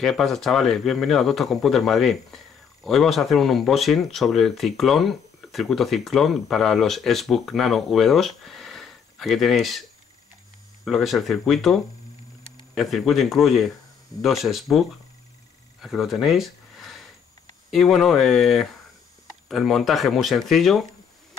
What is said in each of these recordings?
¿Qué pasa chavales? Bienvenidos a Doctor Computer Madrid. Hoy vamos a hacer un unboxing sobre el Ciclón, circuito Ciclón para los S-Book Nano V2. Aquí tenéis lo que es el circuito. El circuito incluye dos S-Book. Aquí lo tenéis. Y bueno, eh, el montaje muy sencillo.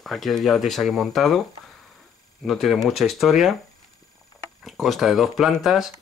Aquí ya lo tenéis aquí montado. No tiene mucha historia. Consta de dos plantas.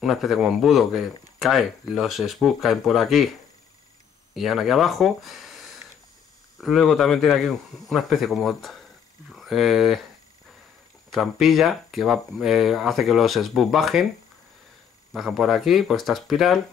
Una especie como embudo que cae, los spooks caen por aquí y llegan aquí abajo. Luego también tiene aquí una especie como eh, trampilla que va, eh, hace que los spooks bajen. Bajan por aquí, por esta espiral.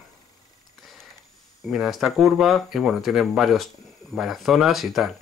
Mira esta curva y bueno, tienen varios, varias zonas y tal.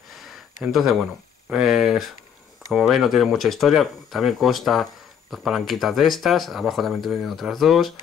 Entonces, bueno, eh, como veis no tiene mucha historia. También consta dos palanquitas de estas. Abajo también tienen otras dos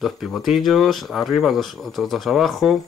dos pivotillos arriba, dos, otros dos abajo.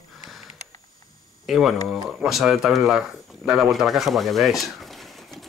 Y bueno, vamos a ver también la, dar la vuelta a la caja para que veáis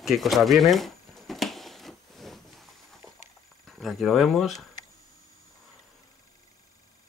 qué cosas vienen. Aquí lo vemos.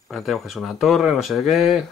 Ahora tenemos que es una torre, no sé qué.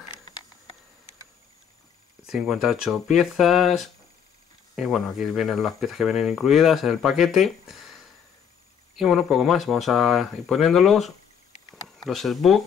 58 piezas. Y bueno, aquí vienen las piezas que vienen incluidas en el paquete. Y bueno, poco más. Vamos a ir poniéndolos los SBOOK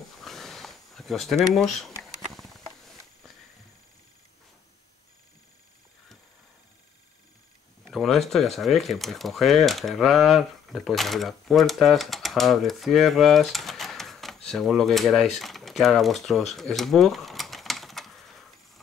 aquí los tenemos. Lo bueno de esto ya sabéis que podéis coger, cerrar le podéis abrir las puertas, abre, cierras según lo que queráis que haga vuestros SBOOK.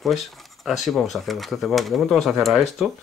Pues así vamos a hacer entonces de momento vamos a cerrar esto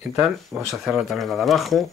y tal, vamos a cerrar también la de abajo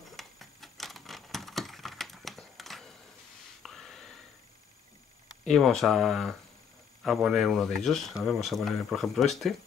y vamos a, a poner uno de ellos. Vamos a poner por ejemplo este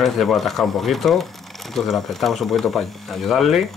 a veces se puede atascar un poquito. Entonces lo apretamos un poquito para ayudarle.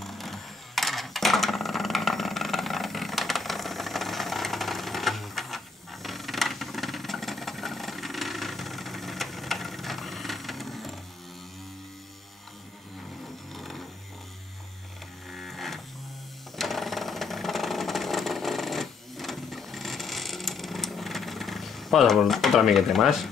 Vamos a poner otra amiguete más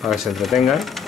para que se entretengan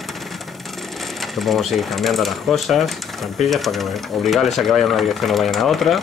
podemos seguir cambiando las cosas, trampillas, para que obligarles a que vayan a una dirección o vayan a otra.